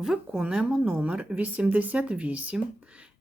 Виконуємо номер 88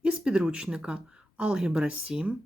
із підручника Алгебра 7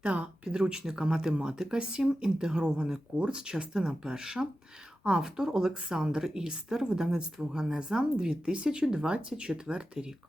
та підручника Математика 7. Інтегрований курс, частина 1. Автор Олександр Істер, видавництво Ганеза 2024 рік.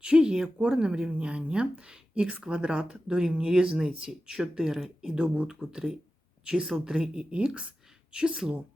Чи є коренем рівняння х квадрат дорівнює різниці 4 і добутку 3, чисел 3 і х число.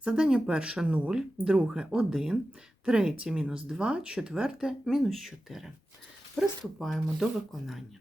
Завдання перше 0, друге 1, третє мінус 2, четверте мінус 4. Приступаємо до виконання.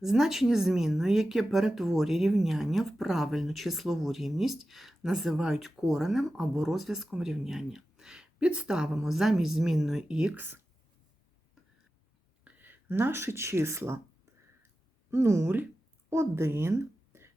Значення змінної, яке перетворює рівняння в правильну числову рівність, називають коренем або розв'язком рівняння. Підставимо замість змінної х наші числа 0, 1,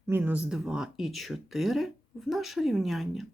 мінус 2 і 4 в наше рівняння.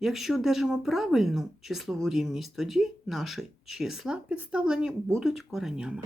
Якщо одержимо правильну числову рівність, тоді наші числа підставлені будуть коренями.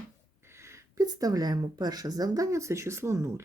Підставляємо перше завдання це число 0.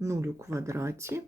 0 у квадраті.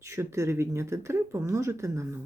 4 відняти 3 помножити на 0.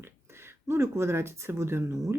0 у квадраті це буде 0.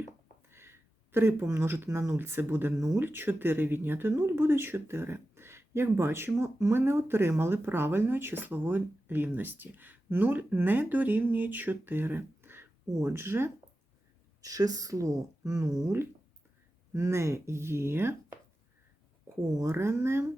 3 помножити на 0 це буде 0. 4 відняти 0 буде 4. Як бачимо, ми не отримали правильної числової рівності. 0 не дорівнює 4. Отже, число 0 не є коренем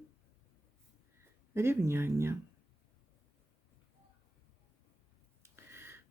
рівняння.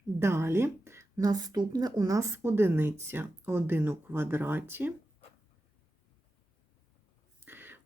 Далі наступне у нас одиниця 1 у квадраті.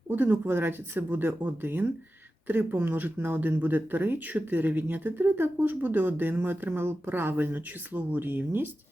1 у квадраті це буде 1. 3 помножити на 1 буде 3, 4 відняти 3 також буде 1. Ми отримали правильну числову рівність.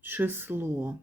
Число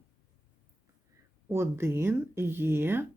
1 є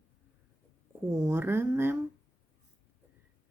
коренем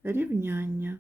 рівняння.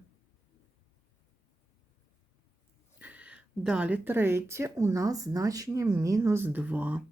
Далі третє у нас значення мінус 2.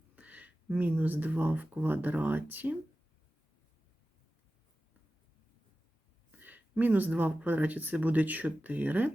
Мінус 2 в квадраті. Мінус 2 в квадраті це буде 4.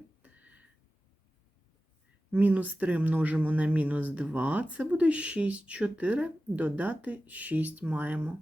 Мінус 3 множимо на мінус 2, це буде 6. 4 додати 6 маємо.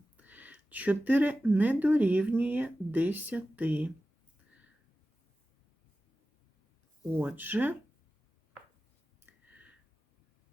4 не дорівнює 10. Отже,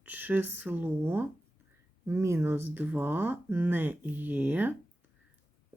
число мінус 2 не є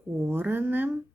коренем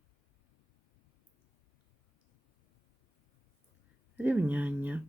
рівняння.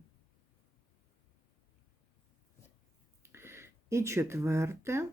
І четверте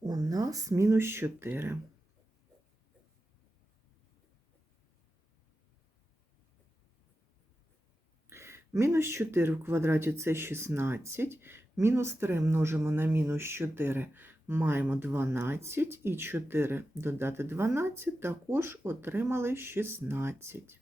у нас мінус 4. Мінус 4 в квадраті це 16, мінус 3 множимо на мінус 4, маємо 12, і 4 додати 12, також отримали 16.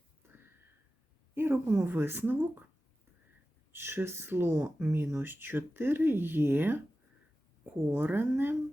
І робимо висновок. Число мінус 4 є коренем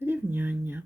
рівняння.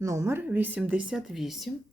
Номер 88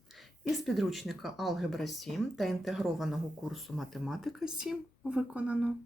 із підручника Алгебра 7 та інтегрованого курсу Математика 7 виконано.